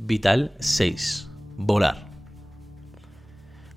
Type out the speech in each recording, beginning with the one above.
Vital 6. Volar.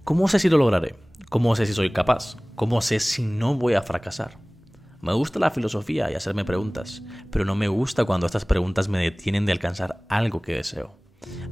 ¿Cómo sé si lo lograré? ¿Cómo sé si soy capaz? ¿Cómo sé si no voy a fracasar? Me gusta la filosofía y hacerme preguntas, pero no me gusta cuando estas preguntas me detienen de alcanzar algo que deseo.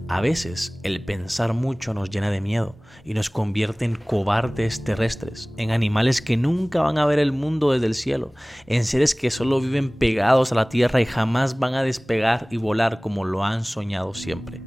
A veces el pensar mucho nos llena de miedo y nos convierte en cobardes terrestres, en animales que nunca van a ver el mundo desde el cielo, en seres que solo viven pegados a la tierra y jamás van a despegar y volar como lo han soñado siempre.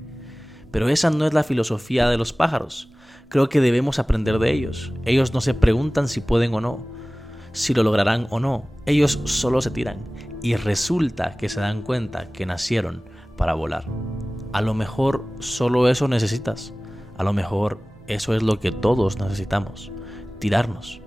Pero esa no es la filosofía de los pájaros. Creo que debemos aprender de ellos. Ellos no se preguntan si pueden o no, si lo lograrán o no. Ellos solo se tiran y resulta que se dan cuenta que nacieron para volar. A lo mejor solo eso necesitas. A lo mejor eso es lo que todos necesitamos. Tirarnos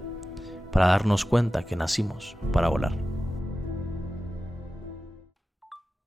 para darnos cuenta que nacimos para volar.